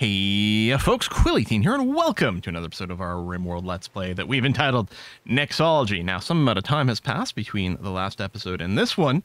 Hey, folks, Quill18 here, and welcome to another episode of our RimWorld Let's Play that we've entitled Nexology. Now, some amount of time has passed between the last episode and this one,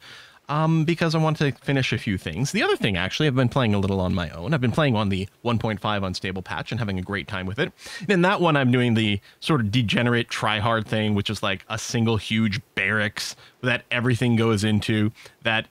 um, because I want to finish a few things. The other thing, actually, I've been playing a little on my own. I've been playing on the 1.5 unstable patch and having a great time with it. And in that one, I'm doing the sort of degenerate try-hard thing, which is like a single huge barracks that everything goes into. That,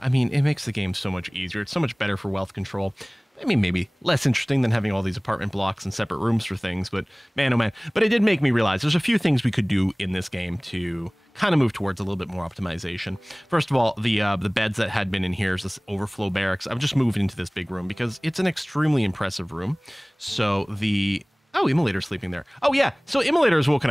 I mean, it makes the game so much easier. It's so much better for wealth control. I mean, maybe less interesting than having all these apartment blocks and separate rooms for things, but man, oh man. But it did make me realize there's a few things we could do in this game to kind of move towards a little bit more optimization. First of all, the uh, the beds that had been in here is this overflow barracks. I've just moved into this big room because it's an extremely impressive room. So the oh, Immolator's sleeping there. Oh yeah, so Immolator has woken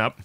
up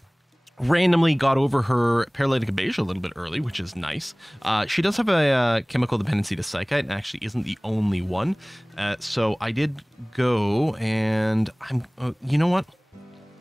randomly got over her paralytic abasia a little bit early, which is nice. Uh, she does have a uh, chemical dependency to psychite, and actually isn't the only one. Uh, so I did go, and I'm. Uh, you know what?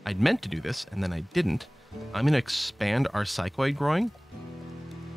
I'd meant to do this, and then I didn't. I'm going to expand our psychoid growing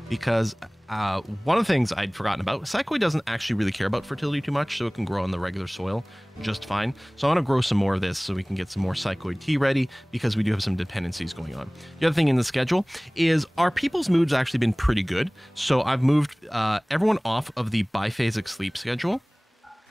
because uh, one of the things I'd forgotten about, Psychoid doesn't actually really care about fertility too much, so it can grow on the regular soil just fine. So I want to grow some more of this so we can get some more Psychoid tea ready because we do have some dependencies going on. The other thing in the schedule is our people's moods actually been pretty good. So I've moved uh, everyone off of the biphasic sleep schedule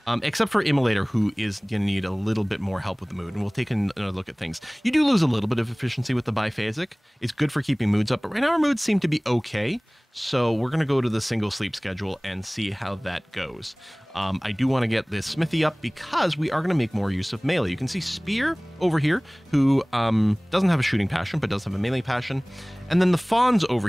um, except for Immolator, who is going to need a little bit more help with the mood. And we'll take another look at things. You do lose a little bit of efficiency with the biphasic. It's good for keeping moods up, but right now our moods seem to be okay. So we're going to go to the single sleep schedule and see how that goes. Um, I do want to get this smithy up because we are going to make more use of melee. You can see Spear over here, who um, doesn't have a shooting passion, but does have a melee passion. And then the Fawns over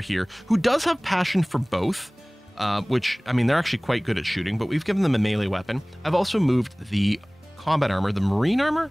here, who does have passion for both uh, which, I mean, they're actually quite good at shooting, but we've given them a melee weapon. I've also moved the combat armor, the marine armor?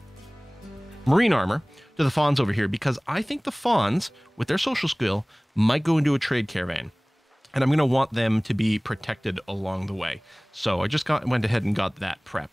Marine armor to the fawns over here because I think the fawns, with their social skill, might go into a trade caravan. And I'm going to want them to be protected along the way. So I just got went ahead and got that prep.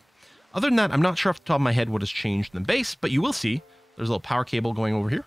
Other than that, I'm not sure off the top of my head what has changed in the base, but you will see there's a little power cable going over here,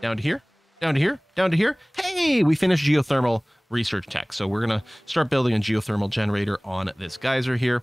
down to here, down to here, down to here. Hey, we finished geothermal research tech. So we're going to start building a geothermal generator on this geyser here.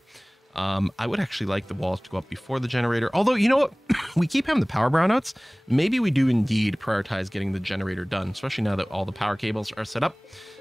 Um, I would actually like the walls to go up before the generator. Although, you know what? we keep having the power brownouts. Maybe we do indeed prioritize getting the generator done, especially now that all the power cables are set up.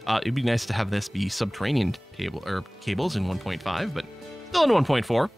Uh, it'd be nice to have this be subterranean table or cables in 1.5, but still in 1.4.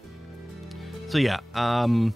So yeah, um,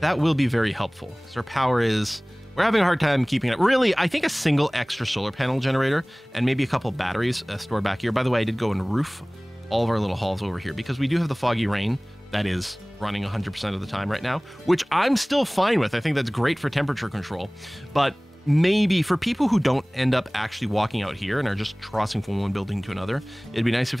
that will be very helpful. So our power is we're having a hard time keeping it. Really, I think a single extra solar panel generator and maybe a couple batteries uh, stored back here. By the way, I did go and roof all of our little halls over here because we do have the foggy rain that is running 100% of the time right now, which I'm still fine with. I think that's great for temperature control. But maybe for people who don't end up actually walking out here and are just crossing from one building to another, it'd be nice if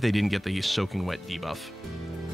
they didn't get the soaking wet debuff.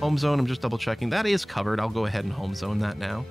Home zone, I'm just double checking. That is covered. I'll go ahead and home zone that now.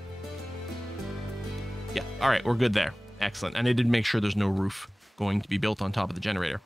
Yeah, all right, we're good there. Excellent. And I did make sure there's no roof going to be built on top of the generator.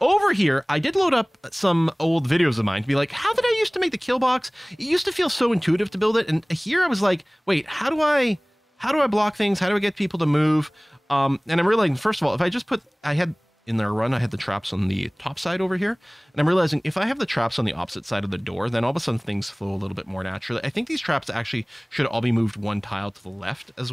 Over here, I did load up some old videos of mine to be like, how did I used to make the kill box? It used to feel so intuitive to build it. And here I was like, wait, how do I, how do I block things? How do I get people to move? Um, and I'm realizing, first of all, if I just put, I had in their run, I had the traps on the top side over here. And I'm realizing if I have the traps on the opposite side of the door, then all of a sudden things flow a little bit more naturally. I think these traps actually should all be moved one tile to the left as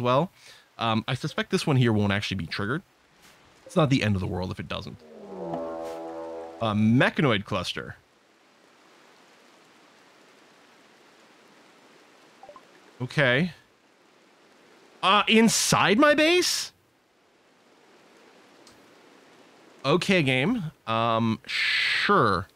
well. Um, I suspect this one here won't actually be triggered. It's not the end of the world if it doesn't. A mechanoid cluster. Okay. Uh, inside my base? Okay, game. Um, sure.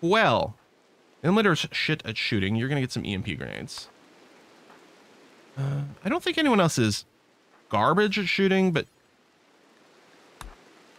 Well, Immolator's shit at shooting. You're gonna get some EMP grenades. Uh, I don't think anyone else is garbage at shooting, but...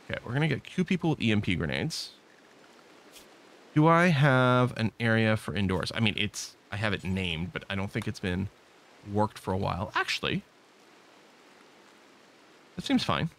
Okay, we're going to get two people with EMP grenades. Do I have an area for indoors? I mean, it's... I have it named, but I don't think it's been worked for a while. Actually, that seems fine.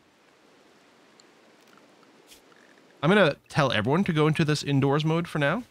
I'm going to tell everyone to go into this indoors mode for now.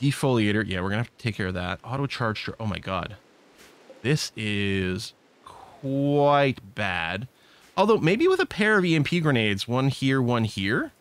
Defoliator. Yeah, we're going to have to take care of that. Auto charger. Oh my god. This is quite bad. Although maybe with a pair of EMP grenades, one here, one here,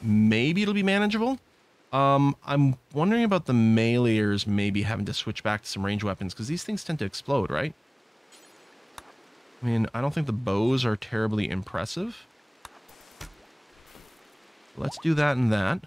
maybe it'll be manageable. Um, I'm wondering about the meleeers maybe having to switch back to some range weapons because these things tend to explode, right? I mean, I don't think the bows are terribly impressive. Let's do that and that.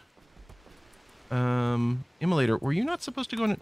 Um, Immolator, were you not supposed to go and...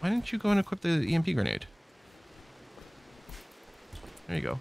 Why didn't you go and equip the EMP grenade? There you go.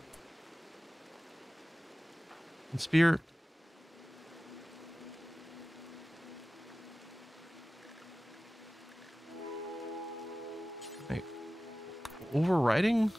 And spear. Wait. Overriding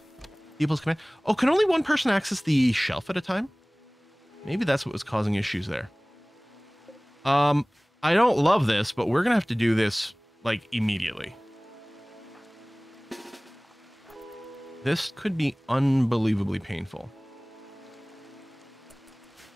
people's command. Oh, can only one person access the shelf at a time? Maybe that's what was causing issues there. Um, I don't love this, but we're gonna have to do this like immediately. This could be unbelievably painful.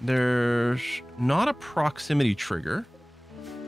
There's not a proximity trigger.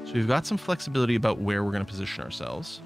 So we've got some flexibility about where we're going to position ourselves.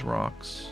These rocks.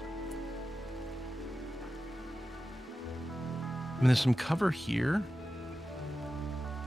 I mean, there's some cover here.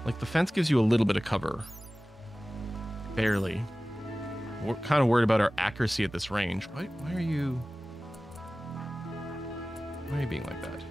Like, the fence gives you a little bit of cover. Barely. We're kind of worried about our accuracy at this range. Why, why are you... Why are you being like that?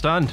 Stunned.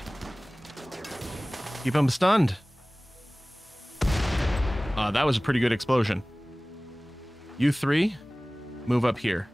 Keep him stunned. Uh, that was a pretty good explosion. You three, move up here.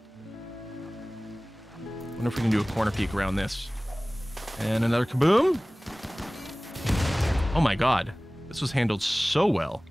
Wonder if we can do a corner peek around this. And another kaboom. Oh my god. This was handled so well.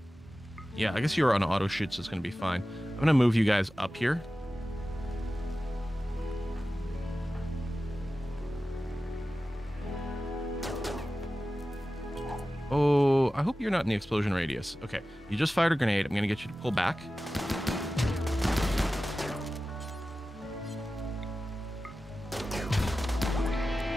Yeah, I guess you're on auto shoot, so it's going to be fine. I'm going to move you guys up here. I hope you're not in the explosion radius. Okay, you just fired a grenade. I'm going to get you to pull back.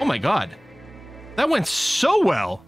Oh my god. That went so well.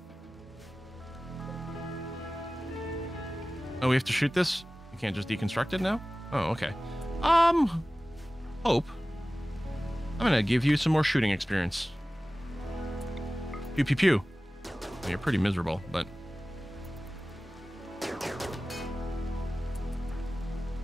Oh, we have to shoot this? You can't just deconstruct it now? Oh, okay. Um, Hope. I'm gonna give you some more shooting experience. Pew pew pew. You're pretty miserable, but...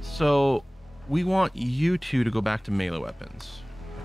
So, we want you two to go back to melee weapons.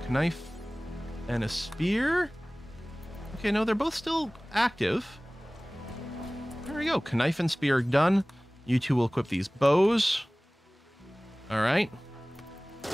A knife and a spear? Okay, no, they're both still active. There we go. Knife and spear done. You two will equip these bows. All right.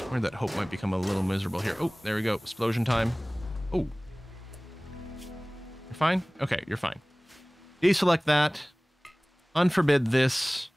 Where that hope might become a little miserable here. Oh, there we go. Explosion time. Oh. You're fine? Okay, you're fine. Deselect that. Unforbid this.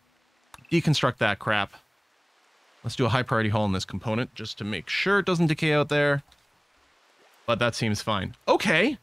Deconstruct that crap. Let's do a high priority haul on this component just to make sure it doesn't decay out there. But that seems fine. Okay.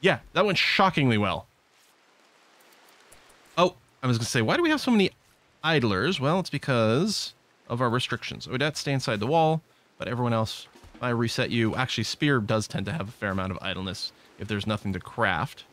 Yeah, that went shockingly well. Oh, I was going to say, why do we have so many idlers? Well, it's because of our restrictions. Odette, stay inside the wall, but everyone else, I reset you. Actually, Spear does tend to have a fair amount of idleness if there's nothing to craft.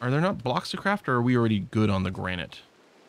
Are there not blocks to craft, or are we already good on the granite?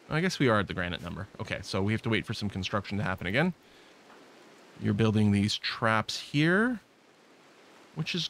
I guess we are at the granite number. Okay, so we have to wait for some construction to happen again. You're building these traps here, which is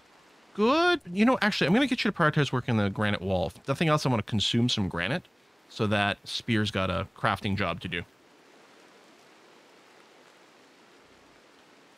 good. You know, actually, I'm going to get you to prioritize working the granite wall. If nothing else, I want to consume some granite so that Spear's got a crafting job to do.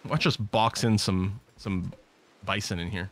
Let's just box in some some bison in here.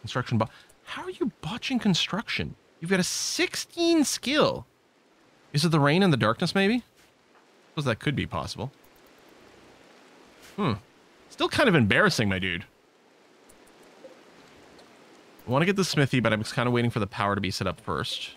Construction bo How are you botching construction? You've got a 16 skill. Is it the rain and the darkness, maybe? I Suppose that could be possible. Hmm. Still kind of embarrassing, my dude. I want to get the smithy, but I'm just kind of waiting for the power to be set up first.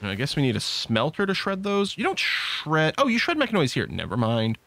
And I guess we need a smelter to shred those. You don't shred. Oh, you shred mechanoids here. Never mind.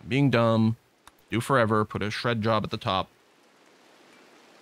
I'm being dumb. Do forever. Put a shred job at the top.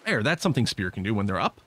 There, that's something Spear can do when they're up.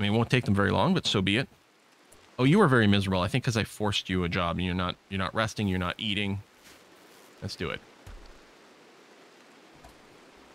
I mean, it won't take them very long, but so be it. Oh, you are very miserable. I think because I forced you a job and you're not you're not resting, you're not eating. Let's do it.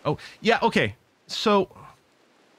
Oh, yeah, okay. So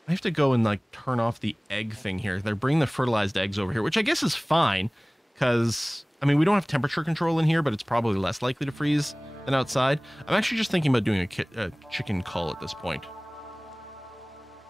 I have to go and like turn off the egg thing here. They're bringing the fertilized eggs over here, which I guess is fine because I mean, we don't have temperature control in here, but it's probably less likely to freeze than outside. I'm actually just thinking about doing a, a chicken cull at this point.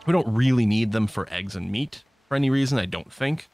We don't really need them for eggs and meat for any reason, I don't think.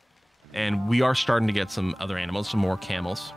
And we are starting to get some other animals, some more camels.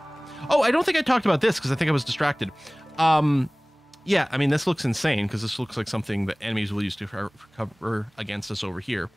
Oh, I don't think I talked about this because I think I was distracted. Um, yeah, I mean, this looks insane because this looks like something that enemies will use to cover against us over here.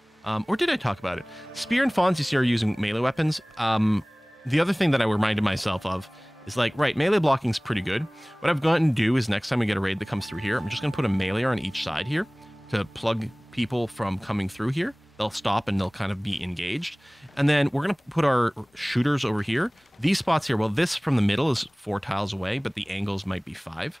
Um, or did I talk about it? Spear and Fawns, you see, are using melee weapons. Um, the other thing that I reminded myself of is like, right, melee blocking is pretty good. What I've gotten to do is next time we get a raid that comes through here, I'm just going to put a melee on each side here to plug people from coming through here. They'll stop and they'll kind of be engaged. And then we're going to put our shooters over here. These spots here, well, this from the middle is four tiles away, but the angles might be five.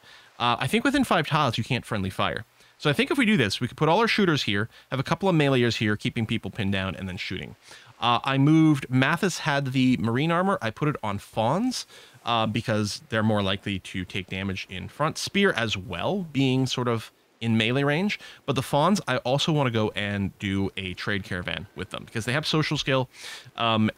Uh, I think within five tiles, you can't friendly fire. So I think if we do this, we could put all our shooters here, have a couple of meleeers here, keeping people pinned down, and then shooting. Uh, I moved, Mathis had the marine armor. I put it on fawns uh, because they're more likely to take damage in front. Spear as well, being sort of in melee range. But the fawns, I also want to go and do a trade caravan with them because they have social skill, um,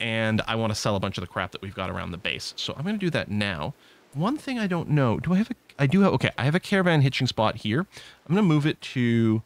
and I want to sell a bunch of the crap that we've got around the base. So I'm going to do that now. One thing I don't know, do I have a, I do have, okay, I have a caravan hitching spot here. I'm going to move it to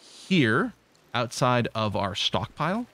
here outside of our stockpile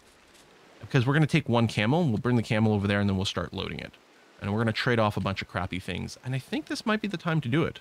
because we're going to take one camel. We'll bring the camel over there and then we'll start loading it. And we're going to trade off a bunch of crappy things. And I think this might be the time to do it.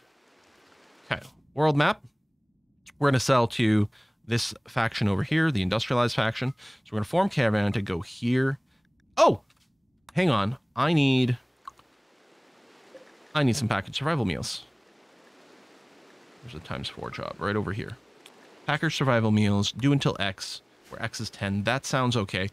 Okay, world map we're going to sell to this faction over here, the industrialized faction. So we're going to form caravan to go here. Oh, hang on. I need, I need some packaged survival meals. There's a times four job right over here. Package survival meals, do until X, where X is 10. That sounds okay.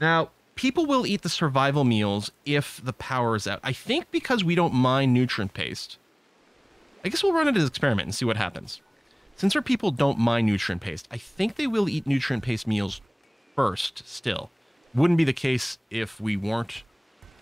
Now, people will eat the survival meals if the power is out. I think because we don't mine nutrient paste. I guess we'll run it as an experiment and see what happens. Since our people don't mind nutrient paste, I think they will eat nutrient paste meals first still. Wouldn't be the case if we weren't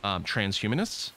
um, transhumanists.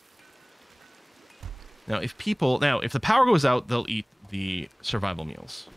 Now, if people... Now, if the power goes out, they'll eat the survival meals.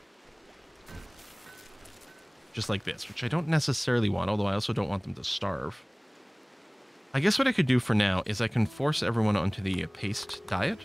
Just like this, which I don't necessarily want, although I also don't want them to starve. I guess what I could do for now is I can force everyone onto the paste diet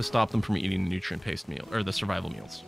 to stop them from eating the nutrient paste meal or the survival meals.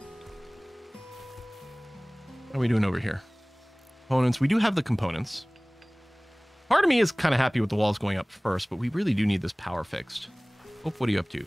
How are we doing over here? Components. We do have the components. Part of me is kind of happy with the walls going up first, but we really do need this power fixed. Oh, what are you up to?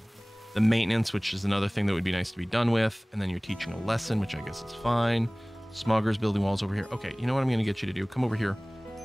The maintenance, which is another thing that would be nice to be done with. And then you're teaching a lesson, which I guess is fine. Smoggers building walls over here. Okay, you know what I'm going to get you to do? Come over here.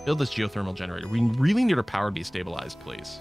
Build this geothermal generator. We really need our power to be stabilized, please.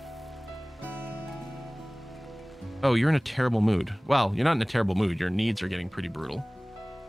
Oh, you're in a terrible mood. Well, you're not in a terrible mood. Your needs are getting pretty brutal.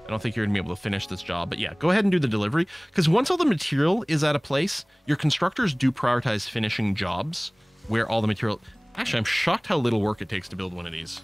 I don't think you're to be able to finish this job. But yeah, go ahead and do the delivery. Because once all the material is at a place, your constructors do prioritize finishing jobs where all the material... Actually, I'm shocked how little work it takes to build one of these.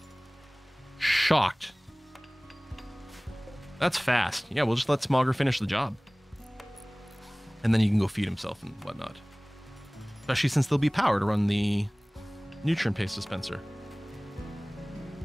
Shocked. That's fast. Yeah, we'll just let Smogger finish the job. And then he can go feed himself and whatnot. Especially since there'll be power to run the nutrient paste dispenser.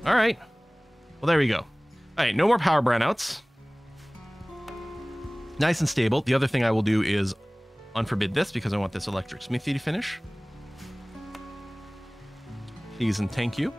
All right. Well, there we go. All right, no more power brownouts. Nice and stable. The other thing I will do is unforbid this because I want this electric smithy to finish. Please and thank you.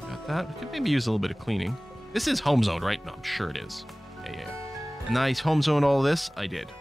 Got that. We could maybe use a little bit of cleaning. This is home zone, right? No, I'm sure it is. Yeah, yeah. And nice home zone all this. I did.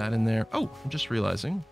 That in there. Oh, I'm just realizing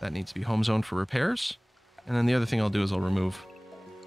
that needs to be home zone for repairs. And then the other thing I'll do is I'll remove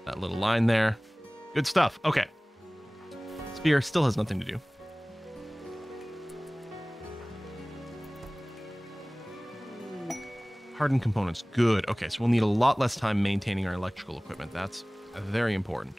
that little line there. Good stuff. Okay. Spear still has nothing to do. Hardened components. Good. Okay, so we'll need a lot less time maintaining our electrical equipment. That's very important.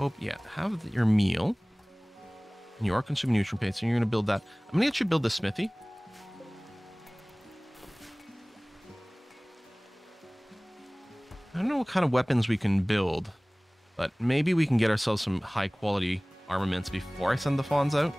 Oh, yeah. Have your meal. And you are consuming nutrient paste, so you're going to build that. I'm going to get you build the smithy. I don't know what kind of weapons we can build, but maybe we can get ourselves some high quality armaments before I send the fawns out.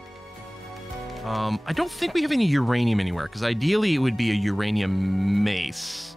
Um, I don't think we have any uranium anywhere, because ideally it would be a uranium mace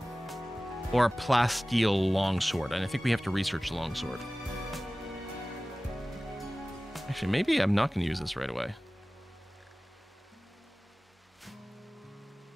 or a plasteel longsword, and I think we have to research the longsword. Actually, maybe I'm not going to use this right away.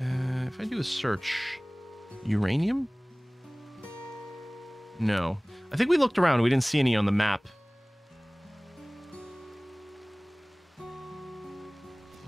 Uh, if I do a search, uranium? No. I think we looked around. We didn't see any on the map.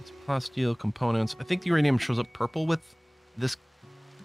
It's plasteel components. I think the uranium shows up purple with this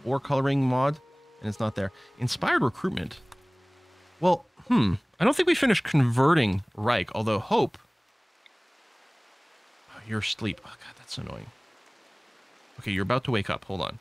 ore coloring mod, and it's not there. Inspired recruitment. Well, hmm. I don't think we finished converting Reich, although Hope. You're asleep. Oh, God, that's annoying. Okay, you're about to wake up. Hold on.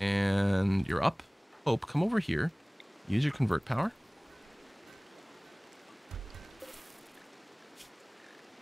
And you're up. Hope, come over here. Use your convert power.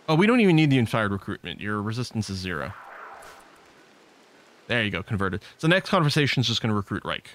Oh, we don't even need the inspired recruitment. Your resistance is zero. There you go, converted. So the next conversation is just going to recruit Reich.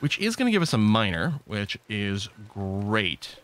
Which is going to give us a miner, which is great.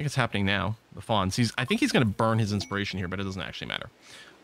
Think it's happening now. The Fawns. He's, I think he's going to burn his inspiration here, but it doesn't actually matter.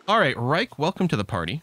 All right, Reich, welcome to the party.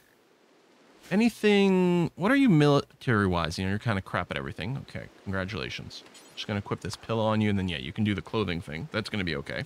Anything... What are you military-wise? You know, you're kind of crap at everything. Okay, congratulations. Just going to equip this pillow on you, and then, yeah, you can do the clothing thing. That's going to be okay.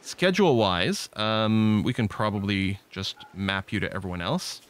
Schedule-wise, um, we can probably just map you to everyone else.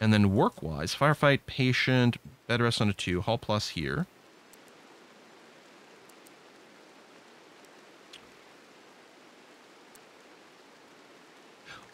And then work-wise, firefight, patient, bed rest on a 2, haul plus here.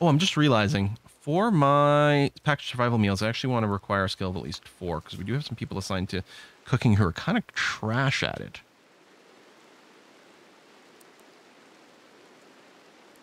Oh, I'm just realizing for my package survival meals, I actually want to require a skill of at least four because we do have some people assigned to cooking who are kind of trash at it.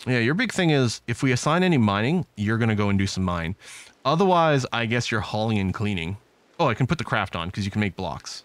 Yeah, your big thing is if we assign any mining, you're going to go and do some mine. Otherwise, I guess you're hauling and cleaning. Oh, I can put the craft on because you can make blocks.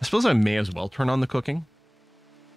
I suppose I may as well turn on the cooking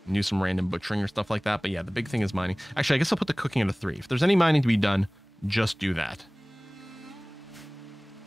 and do some random butchering or stuff like that. But yeah, the big thing is mining. Actually, I guess I'll put the cooking at a three. If there's any mining to be done, just do that.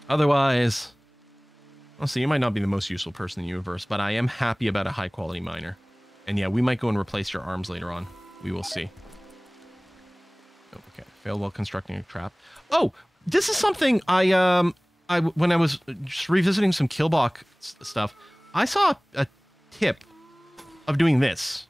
Otherwise, I'll see, you might not be the most useful person in the universe, but I am happy about a high quality miner. And yeah, we might go and replace your arms later on. We will see. Oh, okay, failed while constructing a trap. Oh, this is something I, um, I, when I was just revisiting some kill box stuff, I saw a tip of doing this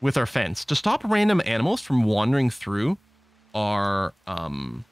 with our fence to stop random animals from wandering through our um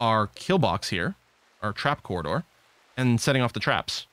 our kill box here, our trap corridor, and setting off the traps.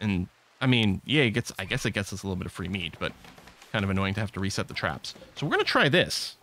And I mean, yeah, it gets I guess it gets us a little bit of free meat, but kind of annoying to have to reset the traps. So we're gonna try this.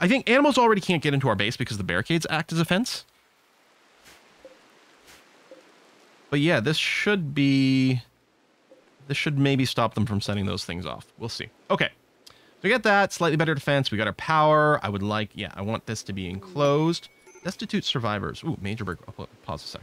I think animals already can't get into our base because the barricades act as a fence. But yeah, this should be this should maybe stop them from setting those things off. We'll see. Okay. So we got that. Slightly better defense. We got our power. I would like... Yeah, I want this to be enclosed. Destitute survivors. Ooh, major break. I'll pause a sec.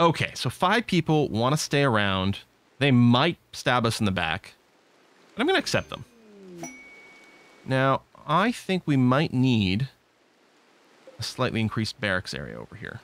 Okay, so five people want to stay around. They might stab us in the back. But I'm going to accept them. Now, I think we might need a slightly increased barracks area over here.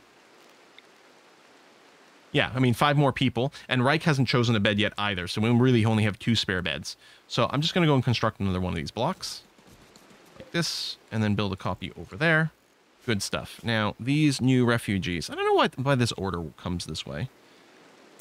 Yeah, I mean, five more people. And Reich hasn't chosen a bed yet either, so we really only have two spare beds. So I'm just going to go and construct another one of these blocks. Like this, and then build a copy over there. Good stuff. Now, these new refugees. I don't know why, why this order comes this way.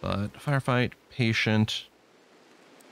But firefight, patient.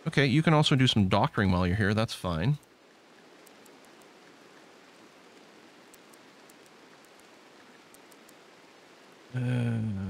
Okay, you can also do some doctoring while you're here. That's fine. Uh,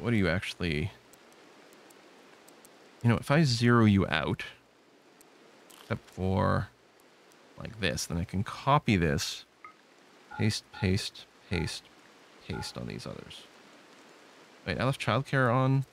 what do you actually... You know, if I zero you out, except for like this, then I can copy this, paste, paste, paste, paste on these others. Wait, I left childcare on.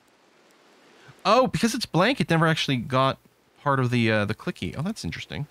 Oh, because it's blank, it never actually got part of the uh, the clicky. Oh, that's interesting.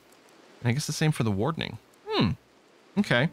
And I guess the same for the wardening. Hmm. Okay.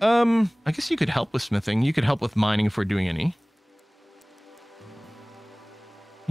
Um, I guess you could help with smithing. You could help with mining if we're doing any.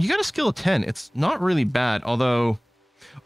You got a skill of 10. It's not really bad, although...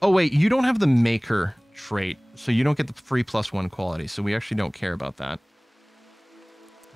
Oh, wait, you don't have the maker trait, so you don't get the free plus one quality, so we actually don't care about that.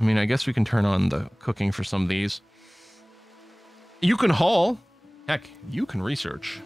I mean, I guess we can turn on the cooking for some of these. You can haul. Heck, you can research.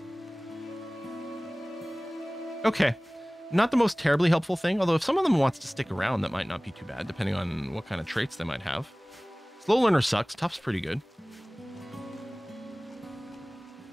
Okay. Not the most terribly helpful thing, although if some of them wants to stick around, that might not be too bad, depending on what kind of traits they might have. Slow learner sucks. Tough's pretty good.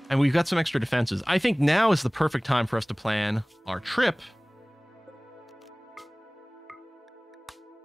And we've got some extra defenses. I think now is the perfect time for us to plan our trip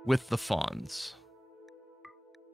with the fawns.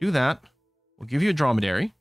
Do that. We'll give you a dromedary.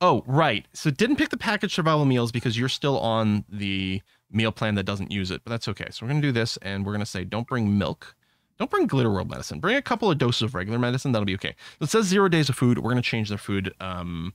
Oh, right. So didn't pick the package survival meals because you're still on the meal plan that doesn't use it, but that's okay. So we're going to do this and we're going to say don't bring milk. Don't bring glitter world medicine. Bring a couple of doses of regular medicine. That'll be okay. It says zero days of food. We're going to change their food um,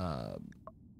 uh,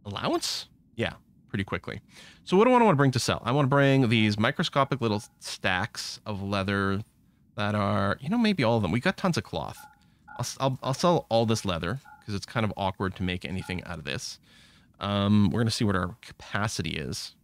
allowance. Yeah, pretty quickly. So what do I want to bring to sell? I want to bring these microscopic little stacks of leather that are, you know, maybe all of them. We got tons of cloth. I'll, I'll, I'll sell all this leather because it's kind of awkward to make anything out of this. Um, we're going to see what our capacity is.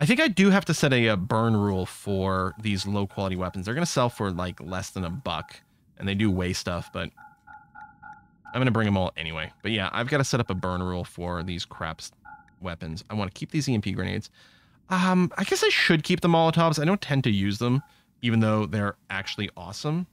I think I do have to set a, a burn rule for these low quality weapons. They're going to sell for like less than a buck and they do weigh stuff, but I'm going to bring them all anyway. But yeah, I've got to set up a burn rule for these craps weapons. I want to keep these EMP grenades. Um, I guess I should keep the Molotovs. I don't tend to use them, even though they're actually awesome.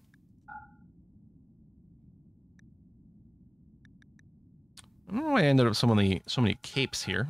I don't know why I ended up so many so many capes here.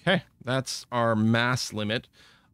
Okay, that's our mass limit.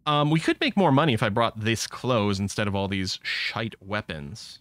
Um, we could make more money if I brought this clothes instead of all these shite weapons.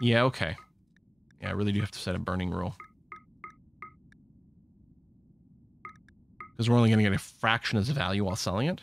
Yeah, okay. Yeah, I really do have to set a burning rule. Because we're only going to get a fraction of the value while selling it.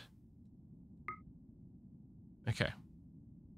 Okay.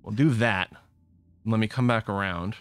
We'll do that. Let me come back around.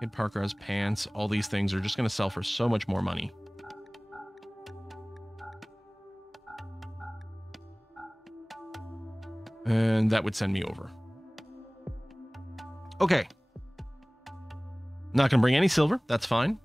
Kid Parker has pants. All these things are just going to sell for so much more money. And that would send me over. Okay. Not going to bring any silver. That's fine.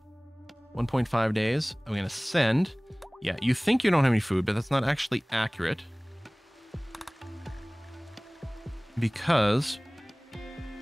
1.5 days. I'm going to send. Yeah, you think you don't have any food, but that's not actually accurate. Because...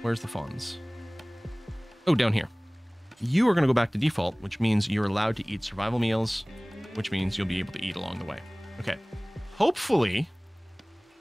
Where's the funds? Oh, down here. You are going to go back to default, which means you're allowed to eat survival meals, which means you'll be able to eat along the way. Okay. Hopefully,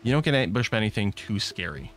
you don't get ambushed by anything too scary.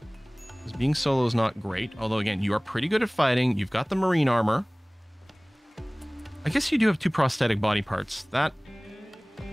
Because being solo is not great. Although, again, you are pretty good at fighting. You've got the marine armor. I guess you do have two prosthetic body parts. That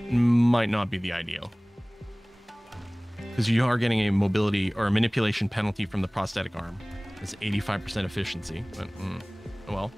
might not be the ideal. Because you are getting a mobility or a manipulation penalty from the prosthetic arm. It's 85% efficiency. But, mm, oh well.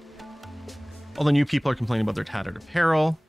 All the new people are complaining about their tattered apparel.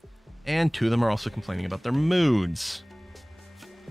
And two of them are also complaining about their moods.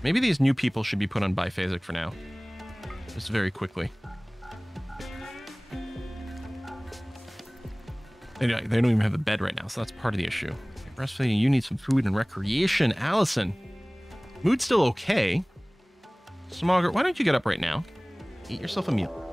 Maybe these new people should be put on biphasic for now. Just very quickly. They uh, don't, they don't even have a bed right now, so that's part of the issue. Breastfeeding, you need some food and recreation. Allison, mood's still okay. Smogger, why don't you get up right now? Eat yourself a meal.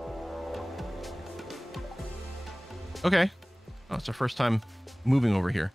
Okay. Oh, it's our first time moving over here.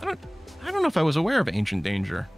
I don't I don't know if I was aware of ancient danger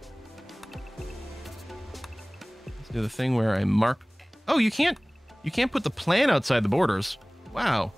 do the thing where I mark. Oh, you can't. You can't put the plan outside the borders. Wow.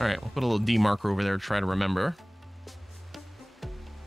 All right, we'll put a little D marker over there to try to remember.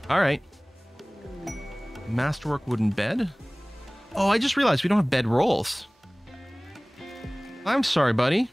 All right. Masterwork wooden bed. Oh, I just realized we don't have bed rolls. I'm sorry, buddy.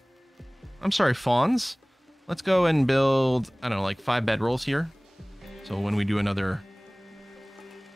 I'm sorry, fawns. Let's go and build, I don't know, like five bed rolls here. So when we do another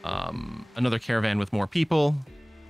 um, another caravan with more people,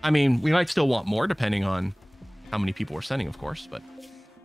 I mean, we might still want more depending on how many people we're sending, of course. But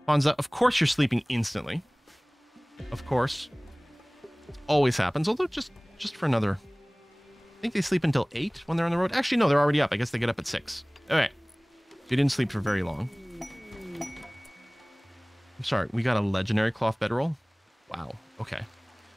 Bonza, of course you're sleeping instantly. Of course. Always happens, although just just for another. I think they sleep until 8 when they're on the road. Actually, no, they're already up. I guess they get up at 6. Okay. They didn't sleep for very long. I'm sorry, we got a legendary cloth bedroll? Wow, okay.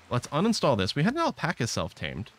Let's uninstall this. We had an alpaca self-tamed.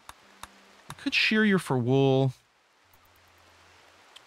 Could shear you for wool.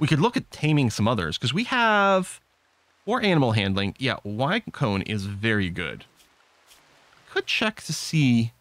We could look at taming some others, because we have four animal handling. Yeah, wine cone is very good. Could check to see...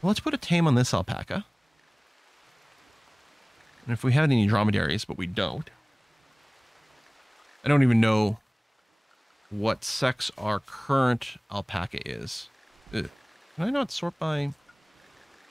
Well, let's put a tame on this alpaca. And if we had any dromedaries, but we don't. I don't even know what sex our current alpaca is. Ugh. Can I not sort by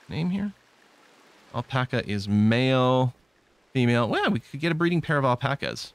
name here? Alpaca is male, female. Well, we could get a breeding pair of alpacas.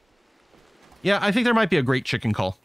Yeah, I think there might be a great chicken call.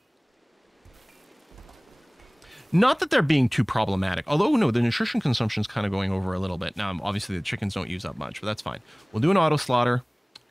Not that they're being too problematic. Although, no, the nutrition consumption is kind of going over a little bit. Now, obviously, the chickens don't use up much, but that's fine. We'll do an auto slaughter.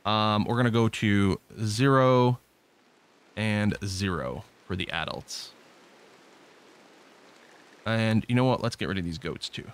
Um, we're going to go to zero and zero for the adults. And you know what? Let's get rid of these goats too.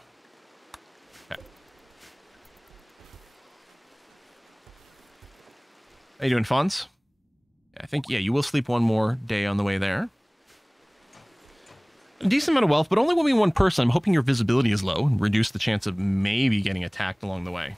How you doing, Fonz? I think, yeah, you will sleep one more day on the way there. A decent amount of wealth, but only will be one person. I'm hoping your visibility is low and reduce the chance of maybe getting attacked along the way.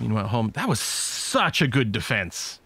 Meanwhile, home. That was such a good defense.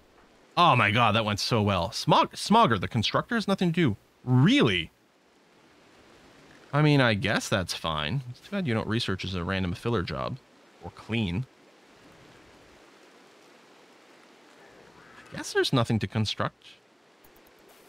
Oh my god, that went so well. Smog Smogger, the constructor, has nothing to do. Really? I mean, I guess that's fine. It's too bad you don't research as a random filler job. Or clean. Guess there's nothing to construct.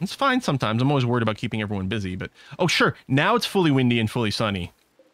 It's fine sometimes. I'm always worried about keeping everyone busy, but... Oh, sure. Now it's fully windy and fully sunny.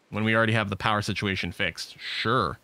When we already have the power situation fixed. Sure.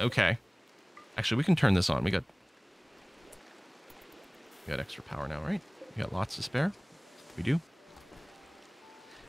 Okay. Actually, we can turn this on. We got we got extra power now, right? We got lots to spare. We do.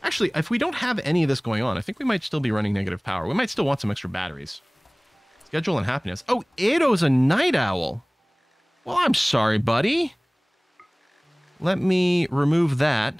Actually, if we don't have any of this going on, I think we might still be running negative power. We might still want some extra batteries. Schedule and happiness. Oh, Edo's a night owl. Well, I'm sorry, buddy. Let me remove that.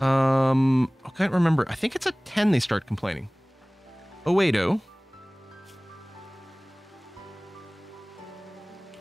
Um, I can't remember. I think it's at 10 they start complaining. Oh, wait, oh.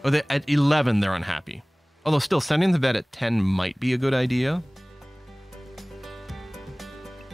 Oh, they, at 11, they're unhappy. Although still, sending the vet at 10 might be a good idea.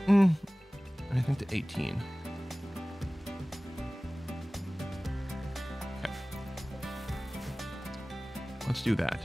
Hmm. I think to 18. Let's do that.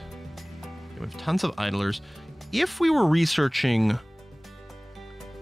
We have tons of idlers. If we were researching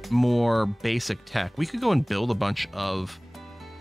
more basic tech, we could go and build a bunch of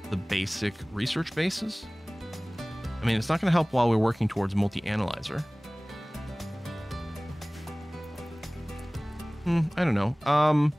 the basic research bases. I mean, it's not going to help while we're working towards multi-analyzer. Hmm, I don't know. Um,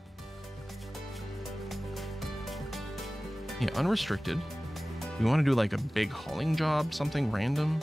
yeah, unrestricted. We want to do like a big hauling job, something random.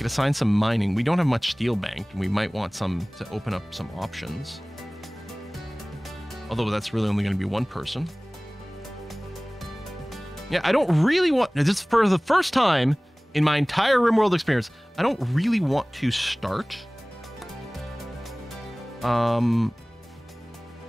Could assign some mining. We don't have much steel banked. And we might want some to open up some options. Although that's really only going to be one person. Yeah, I don't really want... This for the first time in my entire RimWorld experience, I don't really want to start um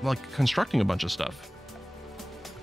like constructing a bunch of stuff.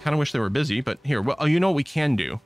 I kind of wish they were busy, but here, well, you know what we can do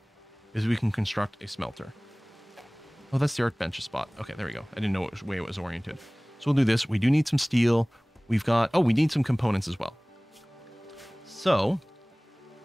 is we can construct a smelter. Oh, that's the art bench spot. Okay, there we go. I didn't know which way it was oriented. So we'll do this. We do need some steel. We've got, oh, we need some components as well. So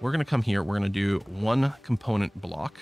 we're going to come here. We're going to do one component block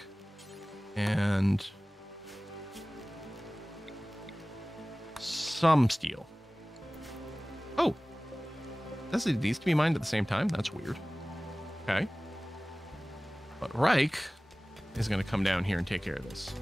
and some steel. Oh, does these to be mined at the same time? That's weird. Okay. But Reich is going to come down here and take care of this.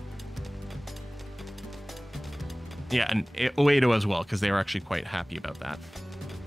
Yeah, and Oedo as well, because they were actually quite happy about that.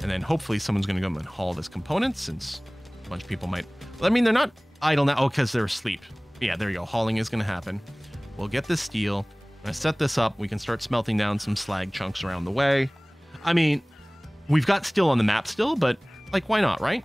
And then hopefully someone's going to come and haul this component, since a bunch of people might... I mean, they're not idle now. Oh, because they're asleep. Yeah, there you go. Hauling is going to happen. We'll get this steel. To set this up. We can start smelting down some slag chunks around the way. I mean, we've got steel on the map still, but, like, why not, right?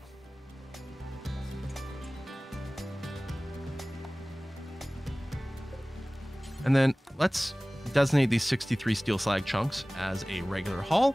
And then let's designate these 63 steel slag chunks as a regular haul.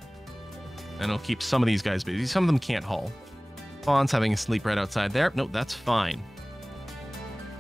And it'll keep some of these guys busy. Some of them can't haul. Fawn's having a sleep right outside there. Nope, that's fine.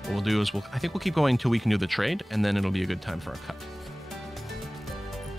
What we'll do is we'll, I think we'll keep going until we can do the trade, and then it'll be a good time for a cut.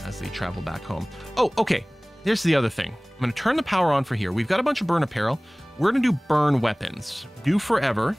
as they travel back home. Oh, okay. Here's the other thing. I'm going to turn the power on for here. We've got a bunch of burn apparel. We're going to do burn weapons. Do forever.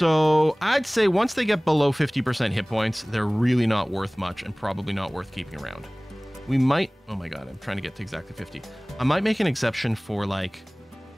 So I'd say once they get below 50% hit points, they're really not worth much and probably not worth keeping around. We might, oh my god, I'm trying to get to exactly 50. I might make an exception for like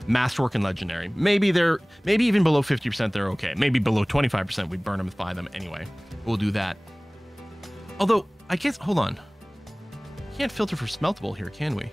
Masterwork and Legendary. Maybe they're, maybe even below 50% they're okay. Maybe below 25% we burn them buy them anyway. We'll do that. Although, I guess, hold on. Can't filter for smeltable here, can we?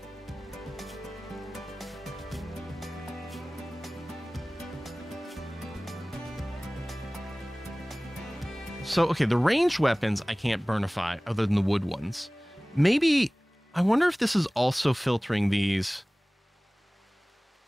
So, okay, the ranged weapons I can't burnify other than the wood ones. Maybe, I wonder if this is also filtering these.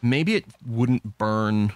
Maybe it wouldn't burn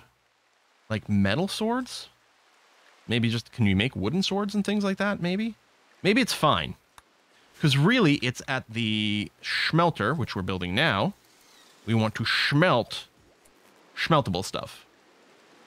like metal swords? Maybe just, can you make wooden swords and things like that? Maybe? Maybe it's fine. Because really, it's at the smelter, which we're building now. We want to smelt smeltable stuff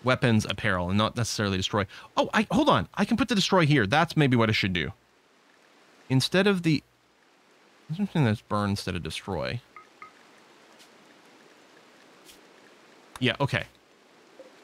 weapons, apparel, and not necessarily destroy. Oh, I hold on. I can put the destroy here. That's maybe what I should do. Instead of the something that's burn instead of destroy. Yeah, okay.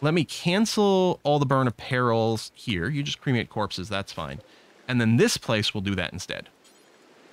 Let me cancel all the burn apparels here. You just cremate corpses, that's fine. And then this place will do that instead.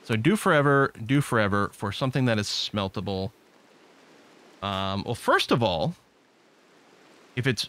So do forever, do forever for something that is smeltable. Um, well, first of all, if it's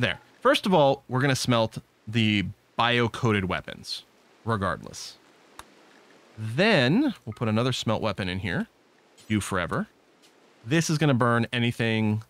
there. First of all, we're going to smelt the bio-coded weapons, regardless. Then we'll put another smelt weapon in here. you forever. This is going to burn anything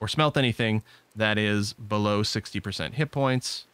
or smelt anything that is below 60% hit points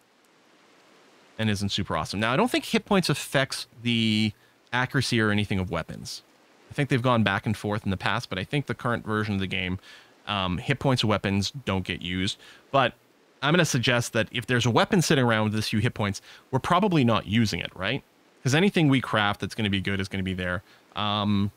and isn't super awesome. Now, I don't think hit points affects the accuracy or anything of weapons. I think they've gone back and forth in the past, but I think the current version of the game, um, hit points of weapons don't get used. But I'm going to suggest that if there's a weapon sitting around with this few hit points, we're probably not using it, right? Because anything we craft that's going to be good is going to be there. Um,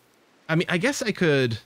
I mean, I guess I could.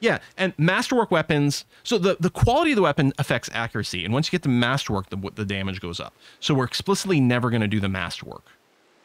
Yeah, and masterwork weapons. So the, the quality of the weapon affects accuracy, and once you get the masterwork, the, the damage goes up. So we're explicitly never going to do the masterwork.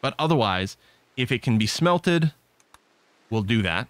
But otherwise, if it can be smelted, we'll do that.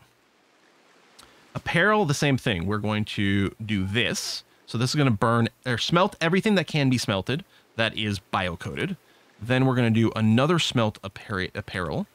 Apparel, the same thing. We're going to do this. So this is going to burn or smelt everything that can be smelted that is bio-coded. Then we're going to do another smelt apparel.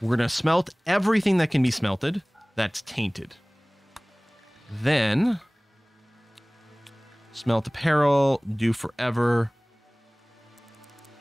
We're going to smelt everything that can be smelted that's tainted. Then smelt apparel, do forever,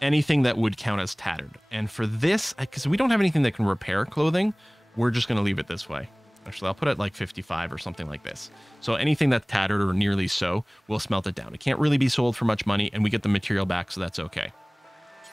anything that would count as tattered. And for this, because we don't have anything that can repair clothing, we're just going to leave it this way. Actually, I'll put it like 55 or something like this. So anything that's tattered or nearly so, we'll smelt it down. It can't really be sold for much money, and we get the material back, so that's okay.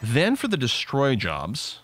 Then for the destroy jobs,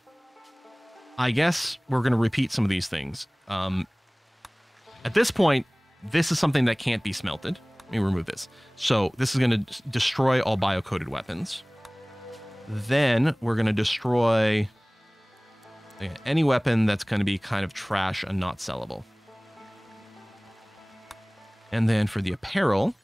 I guess we're going to repeat some of these things. Um, at this point, this is something that can't be smelted. Let me remove this. So this is going to destroy all bio-coded weapons. Then we're going to destroy any weapon that's going to be kind of trash and not sellable. And then for the apparel,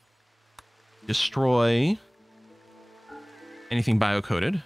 destroy anything bio-coded.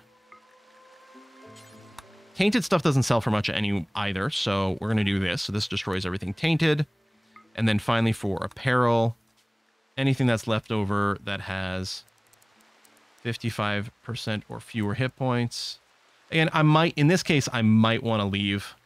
Tainted stuff doesn't sell for much any either, so we're going to do this. So this destroys everything tainted. And then finally for apparel, anything that's left over that has 55% or fewer hit points. And I might, in this case, I might want to leave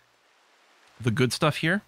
the good stuff here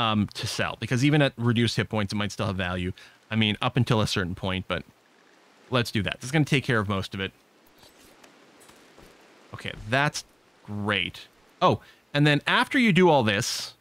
um, to sell because even at reduced hit points, it might still have value. I mean, up until a certain point, but let's do that. This is going to take care of most of it. Okay, that's great. Oh, and then after you do all this,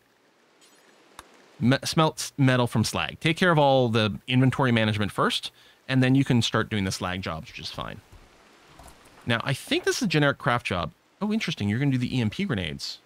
me smelt metal from slag. Take care of all the inventory management first, and then you can start doing the slag jobs, which is fine. Now, I think this is a generic craft job. Oh, interesting. You're going to do the EMP grenades.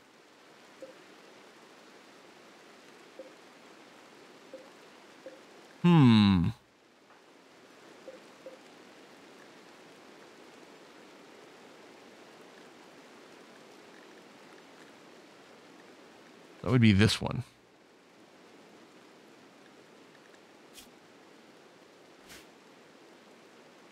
Hmm. That would be this one.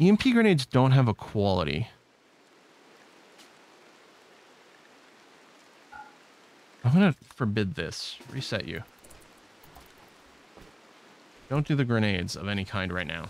EMP grenades don't have a quality. I'm gonna forbid this. Reset you. Don't do the grenades of any kind right now.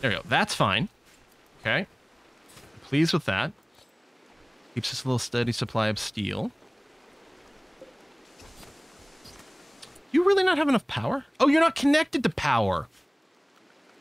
There we go. That's fine. Okay. Pleased with that. Keeps us a little steady supply of steel. You really not have enough power? Oh, you're not connected to power.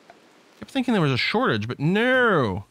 I kept thinking there was a shortage, but no.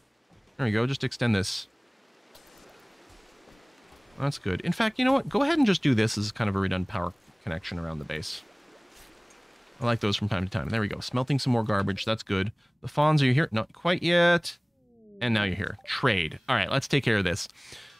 There we go. Just extend this. That's good. In fact, you know what? Go ahead and just do this as kind of a redundant power connection around the base. I like those from time to time. There we go. Smelting some more garbage. That's good. The fawns, are you here? Not quite yet. And now you're here. Trade. All right, let's take care of this.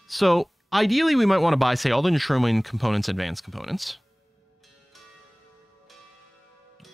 So ideally, we might want to buy, say, all the Neutroamine components, advanced components.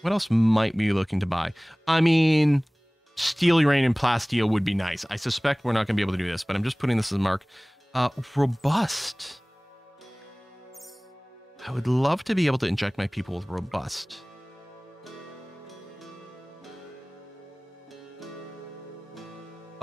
What else might we be looking to buy? I mean, steel, uranium, plasteel would be nice. I suspect we're not going to be able to do this, but I'm just putting this as a mark. Uh, robust. I would love to be able to inject my people with robust.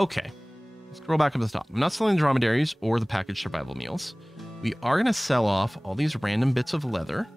Okay. Let's scroll back up to the top. I'm not selling the dromedaries or the packaged survival meals. We are going to sell off all these random bits of leather.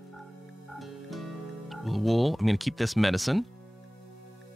Wool. I'm going to keep this medicine.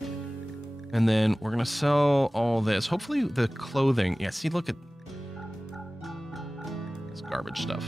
And then we're going to sell all this. Hopefully the clothing. Yeah, see, look at this garbage stuff.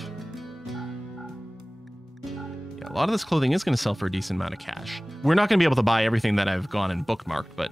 Yeah, a lot of this clothing is going to sell for a decent amount of cash. We're not going to be able to buy everything that I've gone and bookmarked, but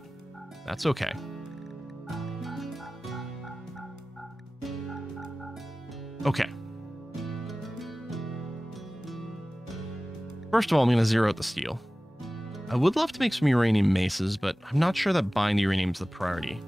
that's okay. Okay. First of all, I'm going to zero out the steel. I would love to make some uranium maces, but I'm not sure that buying the uranium is the priority.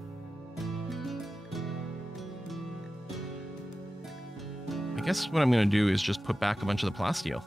I guess what I'm going to do is just put back a bunch of the plasteel.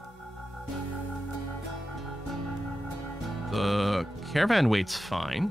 The caravan weight's fine.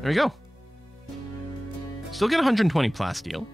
There we go. Still get 120 plasteel.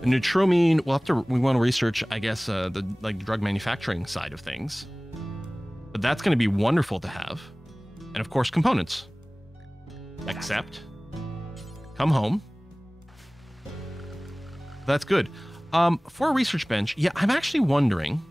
The Neutroamine, we'll have to, we want to research, I guess, uh, the like drug manufacturing side of things. But that's going to be wonderful to have. And of course, components. Accept. Come home. That's good. Um, for a research bench, yeah, I'm actually wondering,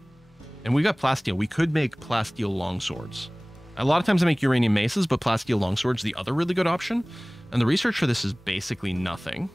and we've got plasteel, we could make plasteel longswords. A lot of times I make uranium maces, but plasteel longsword's the other really good option. And the research for this is basically nothing.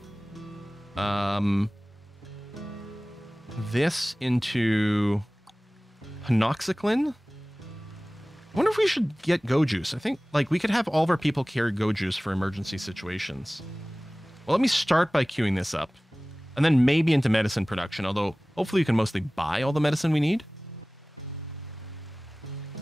Um, this into penoxycyline. I wonder if we should get go juice. I think like we could have all of our people carry go juice for emergency situations. Well, let me start by queuing this up. And then maybe into medicine production, although hopefully you can mostly buy all the medicine we need.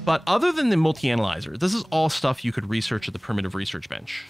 But other than the multi-analyzer, this is all stuff you could research at the primitive research bench.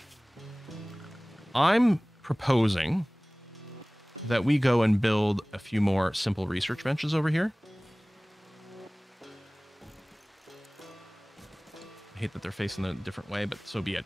I'm proposing that we go and build a few more simple research benches over here. I hate that they're facing a different way, but so be it.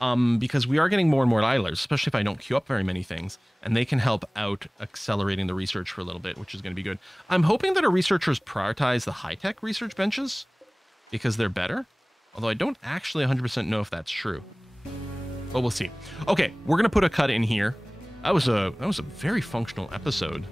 Um, because we are getting more and more idlers, especially if I don't queue up very many things, and they can help out accelerating the research for a little bit, which is going to be good. I'm hoping that our researchers prioritize the high-tech research benches because they're better. Although I don't actually 100% know if that's true. But we'll see. Okay, we're going to put a cut in here. That was a that was a very functional episode.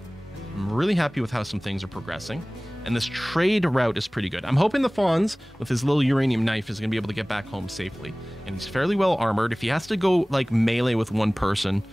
I'm really happy with how some things are progressing. And this trade route is pretty good. I'm hoping the Fawns, with his little uranium knife, is going to be able to get back home safely. And he's fairly well armored. If he has to go, like, melee with one person,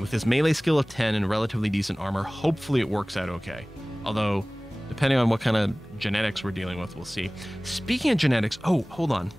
with his melee skill of 10 and relatively decent armor, hopefully it works out okay. Although, depending on what kind of genetics we're dealing with, we'll see. Speaking of genetics, oh, hold on.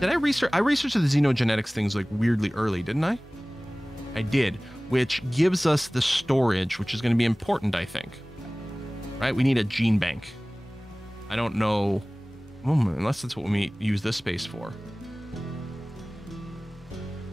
Did I research? I researched the xenogenetics things like weirdly early, didn't I? I did, which gives us the storage, which is going to be important, I think. Right? We need a gene bank. I don't know, unless that's what we use this space for.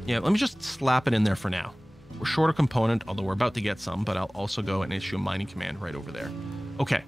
Yeah, let me just slap it in there for now. We're short a component, although we're about to get some, but I'll also go and issue a mining command right over there. Okay,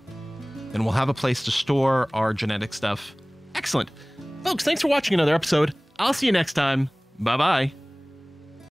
then we'll have a place to store our genetic stuff. Excellent. Folks, thanks for watching another episode. I'll see you next time. Bye bye.